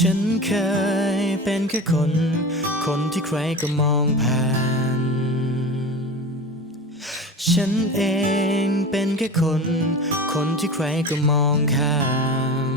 ฉันเคยเป็นแค่คน คนที่ใครก็มองผ่าน ฉันเองเป็นแค่คน คนที่ใครก็มองข้าม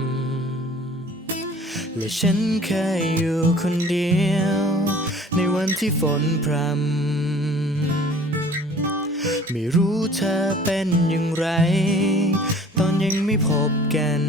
และฉันเคยอยู่คนเดียว ในวันที่ฝนพรำไม่รู้เธอเป็นอย่างไร ตอนยังไม่พบกัน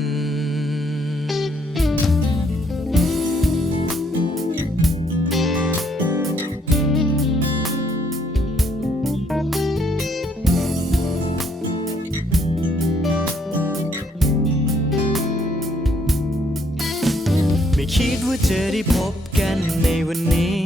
ไม่คิดว่าจะได้พบกันในวันนี้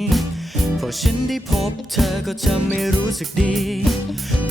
พอฉันได้พบเธอก็จะไม่รู้สึกดี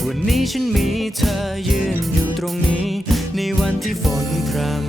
วันนี้ฉันมีเธอยืนอยู่ตรงนี้ ในวันที่ฝนพรำ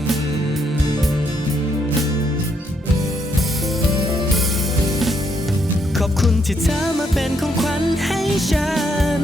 ขอบคุณที่เธอมาเป็นของขวัญให้ฉัน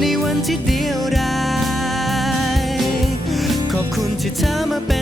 ในวันที่เดียวดายขอบคุณที่เธอมาเป็น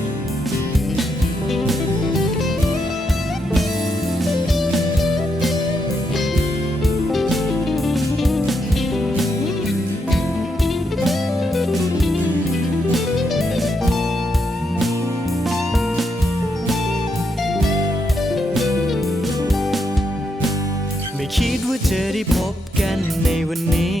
คิดว่าจะได้พบกันในวันนี้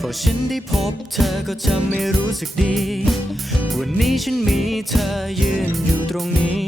พอฉันได้พบเธอก็จะไม่รู้สึกดี วันนี้ฉันมีเธอยืนอยู่ตรงนี้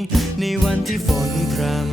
ในวันที่ฝนพรำ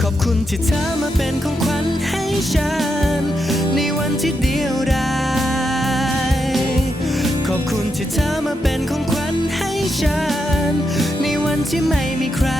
ขอบคุณที่เธอมาเป็นของขวัญให้ฉัน ในวันที่เดียวดายขอบคุณที่เธอมาเป็นของขวัญให้ฉันในวัน ที่ไม่มีใคร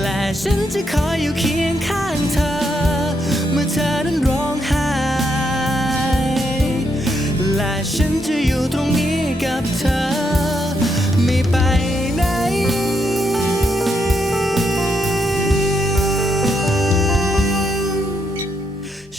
และฉันจะคอยอยู่เคียงข้างเธอ เมื่อเธอนั้นร้องไห้ และฉันจะอยู่ตรงนี้กับเธอ ไม่ไปไหน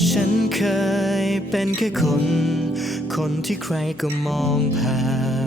ฉันเคยเป็นแค่คน คนที่ใครก็มองผ่าน